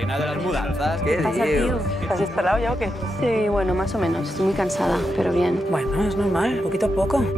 estás? ¿Qué pasa, tío? ¿Estás instalado ya o qué? Sí, bueno, más o menos. Estoy muy cansada, pero bien. Bueno, es normal, poquito a poco. Hola,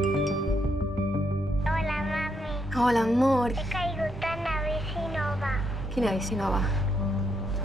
mami. Hola, amor. He caigut en la bici nova. Quina bici nova?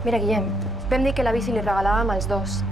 Mira, Guillem, vam dir que la bici li regalàvem als dos.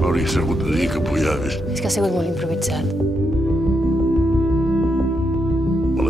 M'hauria sabut de dir que pujaves. És que ha sigut molt improvisat.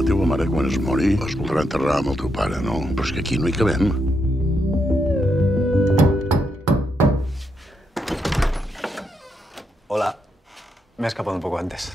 La teva mare, quan es mori, es voldrà enterrar amb el teu pare, no? Però és que aquí no hi cabem. Hola. Me he escapado un poco antes.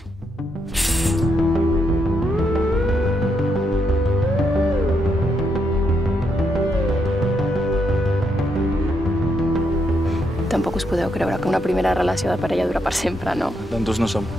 Tampoc us podeu creure que una primera relació de parella dura per sempre, no? Tontos no som.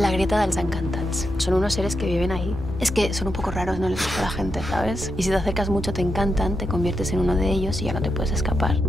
La grieta dels encantats. Son unos seres que viven ahí. Es que son un poco raros, no les gusta la gente, ¿sabes? Y si te acercas mucho te encantan, te conviertes en uno de ellos y ya no te puedes escapar.